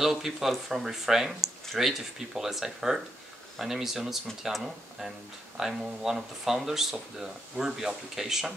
Hello people from Reframe, creative people as I've heard. My name is Ionuț Munteanu and I'm one of the founders of the Urby application.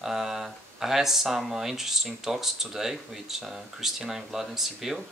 Uh, I had some uh, interesting talks today with uh, Christina and Vlad in Sibiu.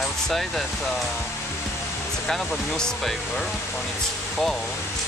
I would say that uh, it's a kind of a newspaper on its phone,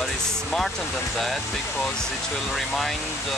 but it's smarter than that because it will remind uh,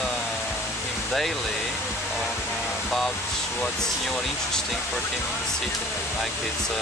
him daily uh, about what's new and interesting for him in the city, like his uh,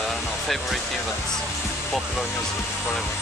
favorite events, popular music, whatever.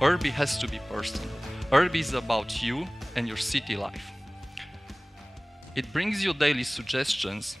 Urby has to be personal. Urby is about you and your city life. It brings you daily suggestions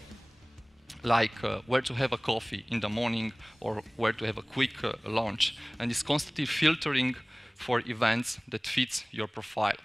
like uh, where to have a coffee in the morning or where to have a quick uh, lunch and is constantly filtering for events that fits your profile.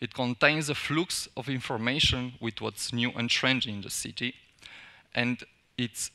It contains a flux of information with what's new and trendy in the city and it's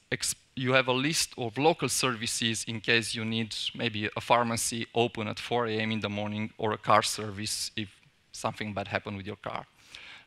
you have a list of local services in case you need maybe a pharmacy open at 4 a.m. in the morning or a car service if something bad happened with your car.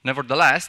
Nevertheless,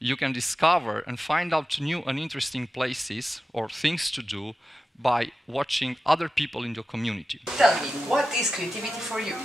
you can discover and find out new and interesting places or things to do by watching other people in your community. Tell me, what is creativity for you?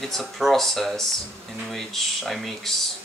It's a process in which I mix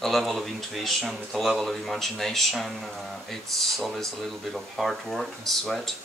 a level of intuition with a level of imagination. Uh, it's always a little bit of hard work and sweat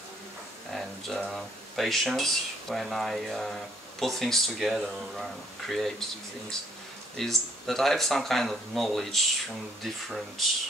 and uh, patience when I uh, put things together or uh, create things. Is that I have some kind of knowledge from different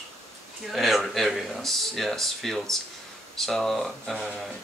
areas, yes, fields. So uh,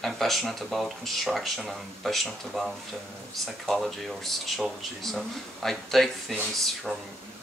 I'm passionate about construction, I'm passionate about uh, psychology or sociology, so mm -hmm. I take things from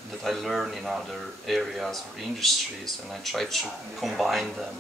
that I learn in other areas or industries, and I try to combine them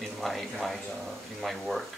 in my my uh, in my work.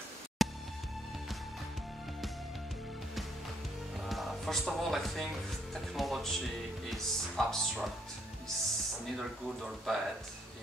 First of all, I think technology is abstract. It's neither good or bad.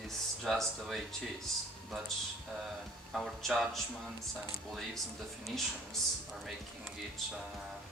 It's just the way it is. But uh, our judgments and beliefs and definitions are making it uh,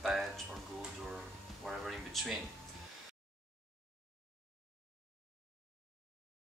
bad or good or whatever in between.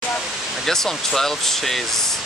I guess on 12 she's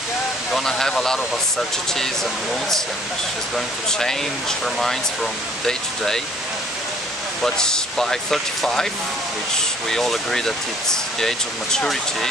gonna have a lot of uncertainties and moods and she's going to change her minds from day to day. But by 35, which we all agree that it's the age of maturity,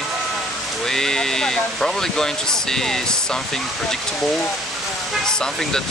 we're probably going to see something predictable, something that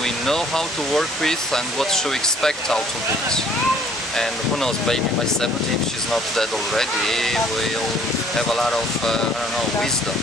we know how to work with and what to expect out of it. And who knows, maybe by 70, if she's not dead already, we'll have a lot of, uh, I don't know, wisdom.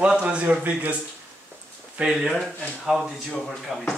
What was your biggest failure and how did you overcome it?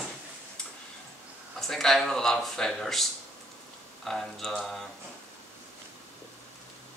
I think I had a lot of failures and uh,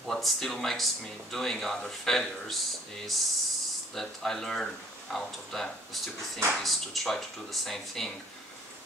what still makes me doing other failures is that I learn out of them. The stupid thing is to try to do the same thing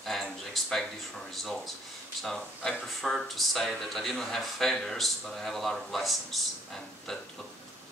and expect different results. So I prefer to say that I didn't have failures, but I have a lot of lessons, and that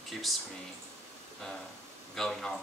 keeps me uh, going on.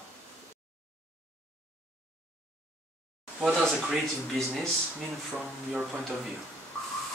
What does a creative business mean from your point of view?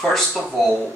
First of all,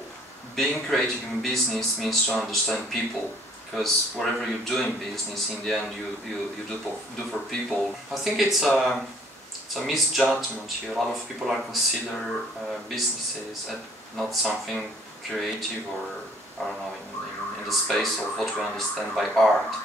being creative in business means to understand people because whatever you do in business, in the end, you, you, you do, for, do for people. I think it's a it's a misjudgment here. A lot of people are consider uh, businesses and not something creative or I don't know in, in, in, the space of what we understand by art.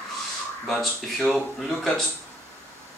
But if you look at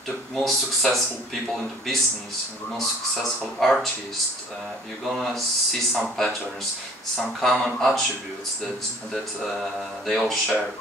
the most successful people in the business and the most successful artists, uh, you're gonna see some patterns, some common attributes that that uh, they all share.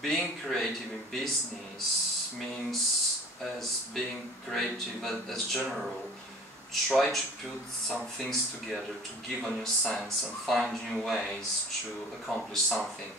Being creative in business means as being creative as general, try to put some things together to give a new sense and find new ways to accomplish something.